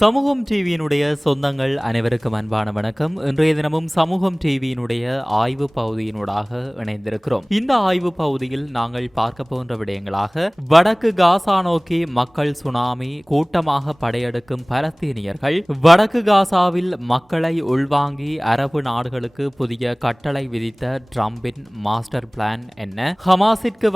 சமூகம் டிவியினுடைய சொந்தங்கள் அனைவருக்கும் அன்பான வணக்கம். இன்றைய தினமும் சமூகம் டிவியினுடைய ஆய்வு பகுதியினூடாக இணைந்திருக்கிறோம். இந்த ஆய்வு பகுதியில் நாங்கள் பார்க்க போன்ற விடயங்களாக வடக்கு காசா நோக்கி மக்கள் சுனாமி கூட்டமாக படையெடுக்கும் பலஸ்தீனியர்கள் வடக்கு காசாவில் மக்களை உள்வாங்கி அரபு நாடுகளுக்கு புதிய கட்டளை விதித்த ட்ரம்பின் மாஸ்டர் பிளான் என்ன? ஹமாஸிற்கு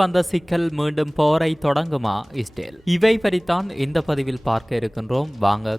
வந்த சிக்கல் மீண்டும் போரை தொடங்குமா இஸ்ரேல்? இவை பற்றித்தான் இந்த பதிவில் பார்க்க இருக்கின்றோம். வாங்க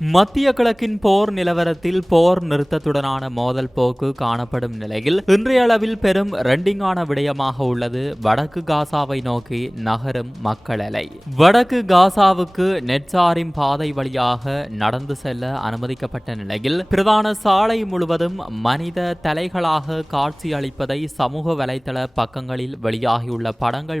மத்திய கிழக்கின் போர் நிலவரத்தில் போர் நிறுத்தத்துடனான மோதல் போக்கு காணப்படும் நிலையில் இன்றைய அளவில் பெரும் ரெண்டிங்கான விடயமாக உள்ளது. வடக்கு காசாவை நோக்கி நகரும் மக்கள் அலை. வடக்கு காசாவுக்கு நெட்சாரின் பாதை வழியாக நடந்து செல்ல அனுமதிக்கப்பட்ட நிலையில் பிரதான சாலை முழுவதும் மனித தலைகளாக காட்சி அளிப்பதை சமூக வலைதள பக்கங்களில் வெளியாகியுள்ள படங்கள்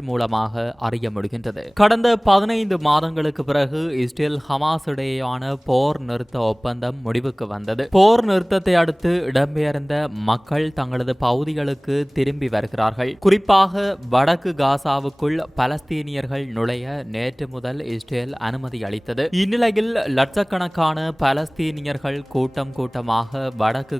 மூலமாக அறிய முடிகின்றது. கடந்த பதினைந்து மாதங்களுக்கு பிறகு இஸ்ரேல் ஹமாஸ் இடையேயான போர் நிறுத்த ஒப்பந்தம் முடிவுக்கு வந்தது. போர் நிறுத்தத்தை அடுத்து இடம்பெயர்ந்த மக்கள் தங்களது பகுதிகளுக்கு திரும்பி வருகிறார்கள். குறிப்பாக வடக்கு காசாவுக்குள் பலஸ்தீனியர்கள் நுழைய நேற்று முதல் இஸ்ரேல் அனுமதி அளித்தது. இந்நிலையில் லட்சக்கணக்கான பலஸ்தீனியர்கள் கூட்டம் கூட்டமாக வடக்கு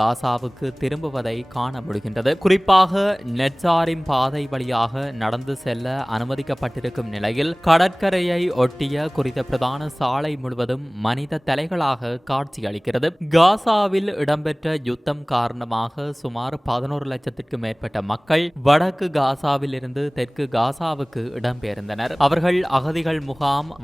காசாவுக்கு திரும்புவதை காண முடிகின்றது. குறிப்பாக நெட்சாரின் பாதை வழியாக நடந்து செல்ல அனுமதிக்கப்பட்டிருக்கும் நிலையில் கடற்கரையை ஒட்டிய குறித்த பிரதான சாலை முழுவதும் மனித தலை காட்சி காட்சியளிக்கிறது. காசாவில் இடம்பெற்ற யுத்தம் காரணமாக சுமார் பதினோரு லட்சத்திற்கும் மேற்பட்ட மக்கள் வடக்கு காசாவில் இருந்து தெற்கு காசாவுக்கு இடம்பெயர்ந்தனர். அவர்கள் அகதிகள் முகாம்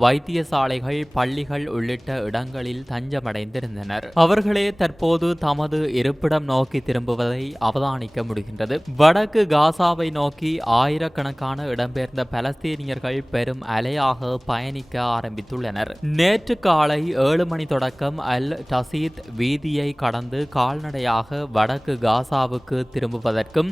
வைத்தியசாலைகள் பள்ளிகள் உள்ளிட்ட இடங்களில் தஞ்சமடைந்திருந்தனர். அவர்களே தற்போது தமது இருப்பிடம் நோக்கி திரும்புவதை அவதானிக்க முடிகின்றது. வடக்கு காசாவை நோக்கி ஆயிரக்கணக்கான இடம்பெயர்ந்த பலஸ்தீனியர்கள் பெரும் அலையாக பயணிக்க ஆரம்பித்துள்ளனர். நேற்று காலை ஏழு மணி தொடக்கம் அல் டசீத் வீதியை கடந்து கால்நடையாக வடக்கு காசாவுக்கு திரும்புவதற்கும்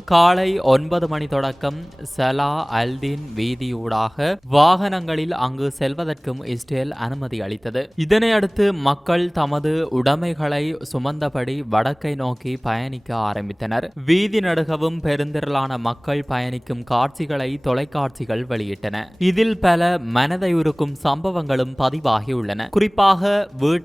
காலை ஒன்பது மணி தொடக்கம் சலா அல்தீன் வீதியூடாக வாகனங்களில் அங்கு செல்வதற்கும் இஸ்ரேல் அனுமதி அளித்தது. இதனையடுத்து மக்கள் தமது உடைமைகளை சுமந்தபடி வடக்கை நோக்கி பயணிக்க ஆரம்பித்தனர். வீதி நடுகவும் பெருந்திரளான மக்கள் பயணிக்கும் காட்சிகளை தொலைக்காட்சிகள் வெளியிட்டன. இதில் பல மனதை உருக்கும் சம்பவங்களும் பதிவாகியுள்ளன குறிப்பாக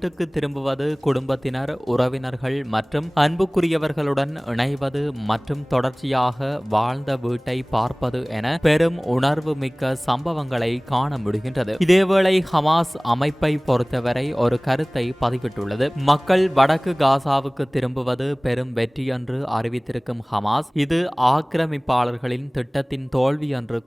வீட்டுக்கு திரும்புவது குடும்பத்தினர் உறவினர்கள் மற்றும் அன்புக்குரியவர்களுடன் இணைவது மற்றும் தொடர்ச்சியாக வாழ்ந்த வீட்டை பார்ப்பது என பெரும் உணர்வு மிக்க சம்பவங்களை காண முடிகின்றது. இதேவேளை ஹமாஸ் அமைப்பை பொறுத்தவரை ஒரு கருத்தை பதிவிட்டுள்ளது. மக்கள் வடக்கு காசாவுக்கு திரும்புவது பெரும் வெற்றி என்று அறிவித்திருக்கும் ஹமாஸ் இது ஆக்கிரமிப்பாளர்களின் திட்டத்தின் தோல்வி என்று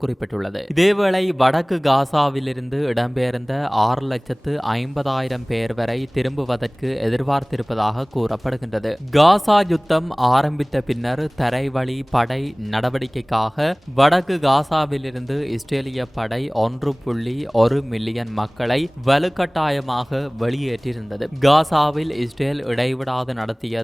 குறிப்பிட்டுள்ளது. இதேவேளை வடக்கு காசாவிலிருந்து இடம்பெயர்ந்த ஆறு லட்சத்து ஐம்பதாயிரம் பேர் வரை திரும்புவதற்கு எதிர்பார்த்திருப்பதாக கூறப்படுகின்றது. காசா யுத்தம் ஆரம்பித்த பின்னர் தரைவழி படை நடவடிக்கைக்காக வடக்கு காசாவிலிருந்து இஸ்ரேலிய படை ஒன்று புள்ளி ஒரு மில்லியன் மக்களை வலுக்கட்டாயமாக வெளியேற்றியிருந்தது. காசாவில் இஸ்ரேல் இடைவிடாது நடத்திய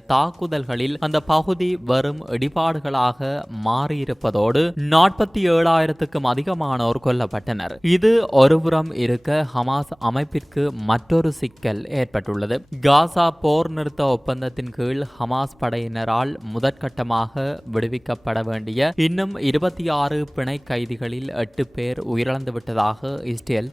தாக்குதல்களில் அந்த பகுதி வரும் இடிபாடுகளாக மாறியிருப்பதோடு நாற்பத்தி ஏழாயிரத்துக்கும் அதிகமானோர் கொல்லப்பட்டனர். இது ஒருபுறம் இருக்க ஹமாஸ் அமைப்பிற்கு மற்றொரு சிக்கல் ஏற்பட்டுள்ளது காசா போர் நிறுத்த ஒப்பந்தத்தின் கீழ் ஹமாஸ் படையினரால் முதற்கட்டமாக விடுவிக்கப்பட வேண்டிய இன்னும் இருபத்தி ஆறு பிணை கைதிகளில் எட்டு பேர் உயிரிழந்துவிட்டதாக இஸ்ரேல்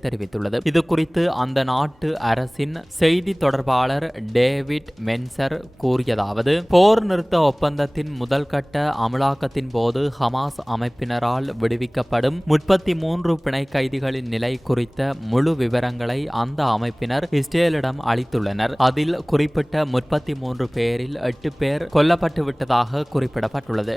தெரிவித்துள்ளது. இது குறித்து அந்த நாட்டு அரசின் செய்தி தொடர்பாளர் டேவிட் மென்சர் கூறியதாவது போர் நிறுத்த ஒப்பந்தத்தின் முதல் கட்ட அமலாக்கத்தின் போது ஹமாஸ் அமைப்பினரால் விடுவிக்கப்படும் முப்பத்தி மூன்று பிணை கைதிகளின் நிலை குறித்த முழு விவரங்களை அந்த அமைப்பினர் இஸ்ரேலிடம் தெரிவித்துள்ளனர் அதில் குறிப்பிட்ட முப்பத்தி மூன்று பேரில் எட்டு பேர் கொல்லப்பட்டு விட்டதாக குறிப்பிடப்பட்டுள்ளது.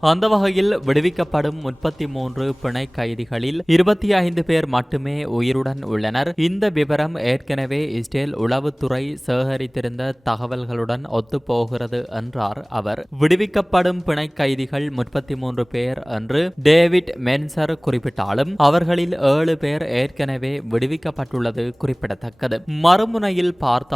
அந்த வகையில் விடுவிக்கப்படும் முப்பத்தி மூன்று பிணை கைதிகளில் இருபத்தி ஐந்து பேர் மட்டுமே உயிருடன் உள்ளனர். இந்த விவரம் ஏற்கனவே இஸ்ரேல் உளவுத்துறை சேகரித்திருந்த தகவல்களுடன் ஒத்துப்போகிறது என்றார் அவர். விடுவிக்கப்படும் பிணை கைதிகள் முப்பத்தி மூன்று பேர் என்று டேவிட் மென்சர் குறிப்பிட்டாலும் அவர்களில் ஏழு பேர் ஏற்கனவே விடுவிக்கப்பட்டுள்ளது குறிப்பிடத்தக்கது. மறுமுனையில் பார்த்தால்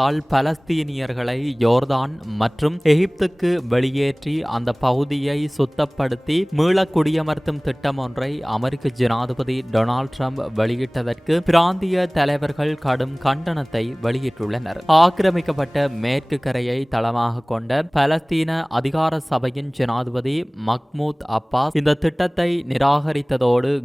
அரசாங்கத்தால் பலஸ்தீனியர்களை யோர்தான் மற்றும் எகிப்துக்கு வெளியேற்றி அந்த பகுதியை சுத்தப்படுத்தி மீள குடியமர்த்தும் திட்டம் ஒன்றை அமெரிக்க ஜனாதிபதி டொனால்ட் ட்ரம்ப் வெளியிட்டதற்கு பிராந்திய தலைவர்கள் கடும் கண்டனத்தை வெளியிட்டுள்ளனர். ஆக்கிரமிக்கப்பட்ட மேற்கு கரையை தளமாக கொண்ட பலஸ்தீன அதிகார சபையின் ஜனாதிபதி மக்மூத் அப்பாஸ் இந்த திட்டத்தை நிராகரித்ததோடு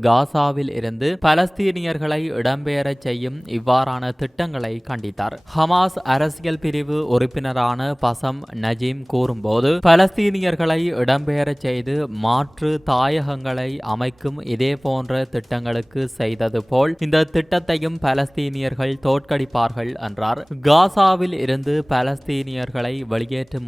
காசாவில் இருந்து பலஸ்தீனியர்களை இடம்பெயரச் செய்யும் இவ்வாறான திட்டங்களை கண்டித்தார். ஹமாஸ் அரசியல் பிரிவு உறுப்பினரான பசம் நஜீம் கூறும்போது பலஸ்தீனியர்களை இடம்பெயரச் செய்து மாற்று தாயகங்களை அமைக்கும் இதே போன்ற திட்டங்களுக்கு செய்தது போல் இந்த திட்டத்தையும் பலஸ்தீனியர்கள் தோற்கடிப்பார்கள் என்றார். காசாவில் இருந்து பலஸ்தீனியர்களை வெளியேற்றும்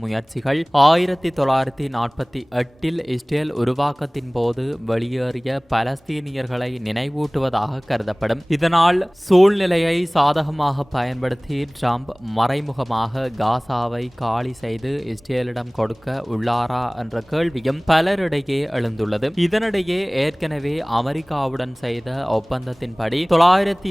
முயற்சிகள் ஆயிரத்தி தொள்ளாயிரத்தி நாற்பத்தி எட்டில் இஸ்ரேல் உருவாக்கத்தின் போது வெளியேறிய பலஸ்தீனியர்களை நினைவூட்டுவதாக கருதப்படும். இதனால் சூழ்நிலையை சாதகமாக பயன்படுத்தி ட்ரம்ப் மறைமுகமாக காசாவை காலி செய்து இஸ்ரேலிடம் கொடுக்க உள்ளாரா என்ற கேள்வியும் பலரிடையே எழுந்துள்ளது. இதனிடையே ஏற்கனவே அமெரிக்காவுடன் செய்த ஒப்பந்தத்தின்படி தொள்ளாயிரத்தி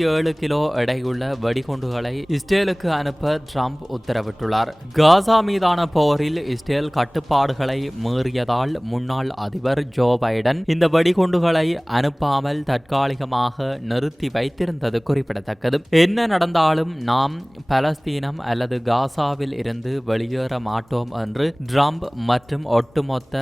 ஏழு கிலோ எடையுள்ள வெடிகுண்டுகளை இஸ்ரேலுக்கு அனுப்ப ட்ரம்ப் உத்தரவிட்டுள்ளார். காசா மீதான போரில் இஸ்ரேல் கட்டுப்பாடுகளை மீறியதால் முன்னாள் அதிபர் ஜோ பைடன் இந்த வெடிகுண்டுகளை அனுப்பாமல் தற்காலிகமாக நிறுத்தி வைத்திருந்தது குறிப்பிடத்தக்கது. என்ன நடந்தாலும் நாம் பலஸ்தீன தினம் அல்லது காசாவில் இருந்து வெளியேற மாட்டோம் என்று ட்ரம்ப் மற்றும் ஒட்டுமொத்த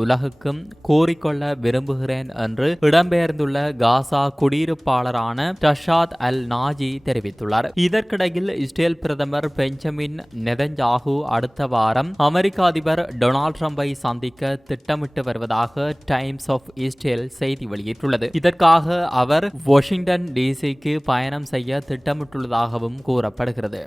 உலகுக்கும் கூறிக்கொள்ள விரும்புகிறேன் என்று இடம்பெயர்ந்துள்ள காசா குடியிருப்பாளரான டஷாத் அல் நாஜி தெரிவித்துள்ளார். இதற்கிடையில் இஸ்ரேல் பிரதமர் பெஞ்சமின் நெதஞ்சாகு அடுத்த வாரம் அமெரிக்க அதிபர் டொனால்ட் ட்ரம்பை சந்திக்க திட்டமிட்டு வருவதாக டைம்ஸ் ஆஃப் இஸ்ரேல் செய்தி வெளியிட்டுள்ளது. இதற்காக அவர் வாஷிங்டன் டிசிக்கு பயணம் செய்ய திட்டமிட்டுள்ளதாகவும் கூறப்படுகிறது.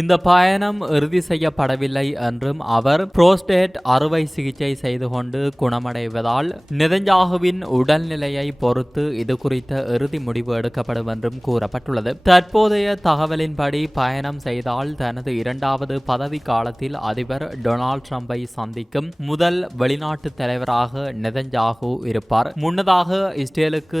இந்த பயணம் இறுதி செய்யப்படவில்லை என்றும் அவர் புரோஸ்டேட் அறுவை சிகிச்சை செய்து கொண்டு குணமடைவதால் நிதஞ்சாகுவின் உடல்நிலையை பொறுத்து இது குறித்த இறுதி முடிவு எடுக்கப்படும் என்றும் கூறப்பட்டுள்ளது. தற்போதைய தகவலின்படி பயணம் செய்தால் தனது இரண்டாவது பதவி காலத்தில் அதிபர் டொனால்ட் ட்ரம்பை சந்திக்கும் முதல் வெளிநாட்டு தலைவராக நெதஞ்சாகு இருப்பார். முன்னதாக இஸ்ரேலுக்கு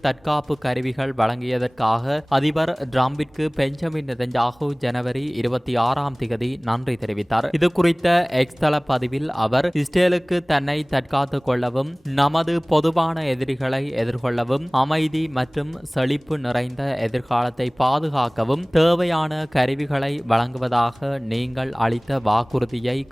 தற்காப்பு கருவிகள் வழங்கியதற்காக அதிபர் ட்ரம்பிற்கு பெஞ்சமின் நெதஞ்சாகு ஜனவரி இருபத்தி ஆறாம் தேதி திகதி நன்றி தெரிவித்தார். இது குறித்த எக்ஸ் தள பதிவில் அவர் இஸ்ரேலுக்கு தன்னை தற்காத்துக் கொள்ளவும் நமது பொதுவான எதிரிகளை எதிர்கொள்ளவும் அமைதி மற்றும் செழிப்பு நிறைந்த எதிர்காலத்தை பாதுகாக்கவும் தேவையான கருவிகளை வழங்குவதாக நீங்கள் அளித்த வாக்குறுதியை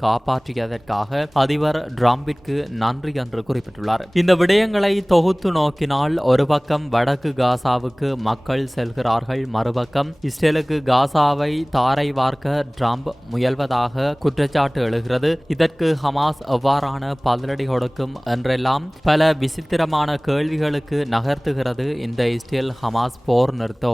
காப்பாற்றியதற்காக அதிபர் டிரம்பிற்கு நன்றி என்று குறிப்பிட்டுள்ளார். இந்த விடயங்களை தொகுத்து நோக்கினால் ஒரு பக்கம் வடக்கு காசாவுக்கு மக்கள் செல்கிறார்கள் மறுபக்கம் இஸ்ரேலுக்கு காசாவை தாரை வார்க்க டிரம்ப் முயல்வதாக குற்றச்சாட்டு எழுகிறது. இதற்கு ஹமாஸ் எவ்வாறான பதிலடி கொடுக்கும் என்றெல்லாம் பல விசித்திரமான கேள்விகளுக்கு நகர்த்துகிறது இந்த இஸ்ரேல் ஹமாஸ் போர் நிறுத்த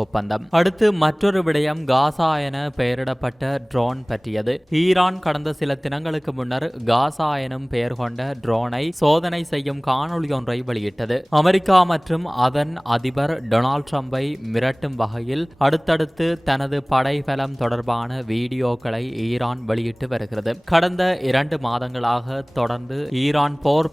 ஒப்பந்தம். அடுத்து மற்றொரு விடயம் காசா என பெயரிடப்பட்ட ட்ரோன் பற்றியது. ஈரான் கடந்த சில தினங்களுக்கு முன்னர் காசா எனும் பெயர் கொண்ட ட்ரோனை சோதனை செய்யும் காணொளி ஒன்றை வெளியிட்டது. அமெரிக்கா மற்றும் அதன் அதிபர் டொனால்ட் ட்ரம்பை மிரட்டும் வகையில் அடுத்தடுத்து தனது படைபலம் தொடர்பான வீடியோக்களை ஈரான் வெளியிட்டு வருகிறது. கடந்த இரண்டு மாதங்களாக தொடர்ந்து ஈரான் போர்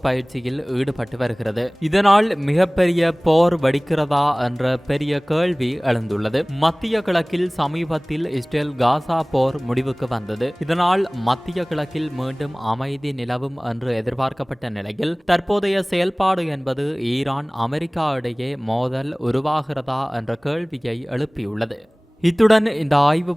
பயிற்சியில் ஈடுபட்டு வருகிறது. இதனால் மிகப்பெரிய போர் வெடிக்கிறதா என்ற பெரிய கேள்வி எழுந்துள்ளது. மத்திய கிழக்கில் சமீபத்தில் இஸ்ரேல் காசா போர் முடிவுக்கு வந்தது. இதனால் மத்திய கிழக்கில் மீண்டும் அமைதி நிலவும் என்று எதிர்பார்க்கப்பட்ட நிலையில் தற்போதைய செயல்பாடு என்பது ஈரான் அமெரிக்கா இடையே மோதல் உருவாகிறதா என்ற கேள்வியை எழுப்பியுள்ளது. இத்துடன் இந்த ஆய்வு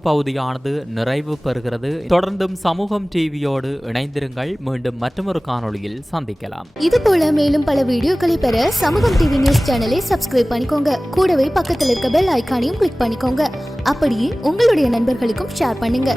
பகுதியானது நிறைவு பெறுகிறது. தொடர்ந்தும் சமூகம் டிவியோடு இணைந்திருங்கள். மீண்டும் மற்றொரு காணொளியில் சந்திக்கலாம். இது போல மேலும் பல வீடியோக்களை பெற சமூகம் டிவி நியூஸ் சேனலை சப்ஸ்கிரைப் பண்ணிக்கோங்க. கூடவே பக்கத்தில் இருக்க பெல் ஐக்கானையும் கிளிக் பண்ணிக்கோங்க. அப்படியே உங்களுடைய நண்பர்களுக்கும் ஷேர் பண்ணுங்க.